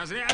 Разряд!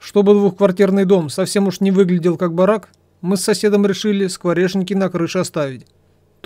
Чтобы двухквартирный дом совсем уж не выглядел как барак, мы с соседом решили скворечники на крыше оставить.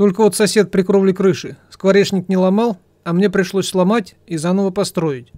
Только вот сосед при кровле крыши скворечник не ломал, а мне пришлось сломать и заново построить.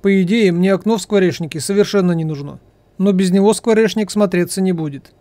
По идее, мне окно в скворечнике совершенно не нужно, но без него скворечник смотреться не будет.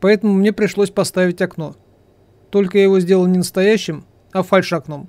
Поэтому мне пришлось поставить окно. Только я его сделал не настоящим, а фальш-окном.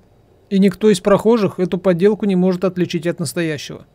И никто из прохожих эту подделку не может отличить от настоящего.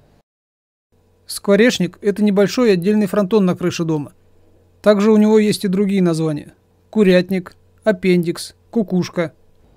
Скворечник – это небольшой отдельный фронтон на крыше дома. Также у него есть и другие названия. Курятник, аппендикс, кукушка.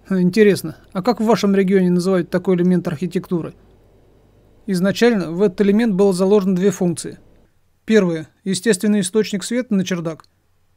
Интересно, а как в вашем регионе называют такой элемент архитектуры? Изначально в этот элемент было заложено две функции. Первое – естественный источник света на чердак.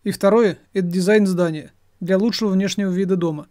И второе – это дизайн здания для лучшего внешнего вида дома.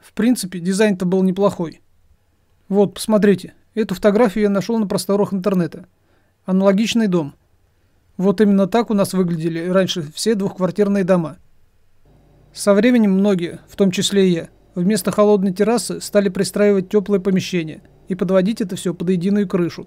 В принципе, дизайн-то был неплохой. Вот, посмотрите, эту фотографию я нашел на просторах интернета – Аналогичный дом. Вот именно так у нас выглядели раньше все двухквартирные дома. Со временем многие, в том числе и я, вместо холодной террасы стали пристраивать теплые помещения и подводить это все под единую крышу.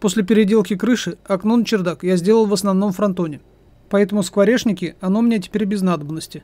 После переделки крыши окно на чердак я сделал в основном фронтоне. Поэтому скворечники оно мне теперь без надобности.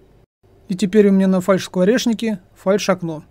И теперь у меня на фальш-скворечнике фальш-окно.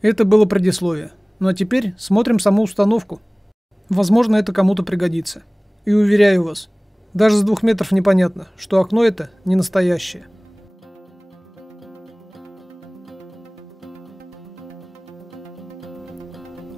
Это было предисловие. Ну а теперь смотрим саму установку. Возможно, это кому-то пригодится. И уверяю вас, даже с двух метров непонятно, что окно это не настоящее.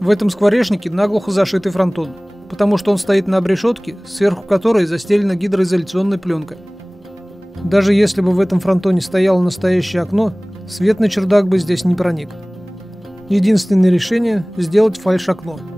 В этом скворечнике наглухо зашитый фронтон, потому что он стоит на обрешетке, сверху которой застелена гидроизоляционной пленкой. Даже если бы в этом фронтоне стояло настоящее окно, свет на чердак бы здесь не проник. Единственное решение – сделать фальш-окно –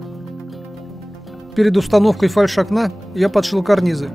перед установкой фальш-окна я подшил карнизы.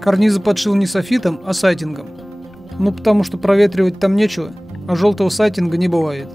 Карнизы подшил не софитом, а сайтингом. Ну потому что проветривать там нечего, а желтого сайтинга не бывает.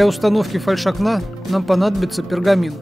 Для установки фальш-окна нам понадобится пергамин.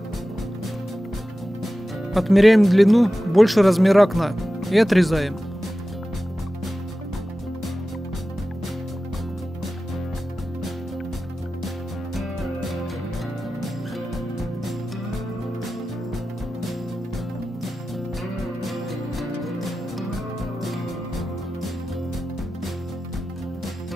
Отмеряем длину больше размера окна и отрезаем.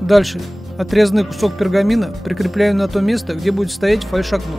Дальше. Отрезанный кусок пергамина прикрепляю на то место, где будет стоять фальш-окно.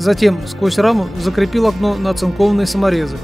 Затем сквозь раму закрепил окно на оцинкованные саморезы.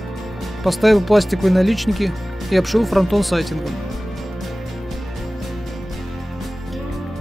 Поставил пластиковые наличники и обшил фронтон сайтингом.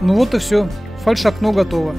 Ну вот и все. Фальш-окно готово.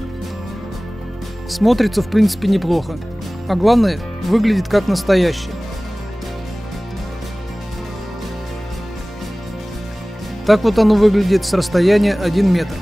Смотрится в принципе неплохо. А главное, выглядит как настоящее. Так вот оно выглядит с расстояния 1 метр.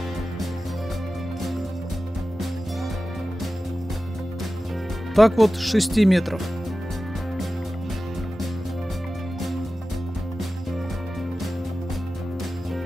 Так вот, с 6 метров.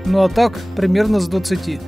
Ну а так, примерно с 20.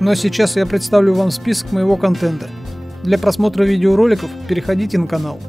Ну а сейчас я представлю вам список моего контента. Для просмотра видеороликов переходите на канал.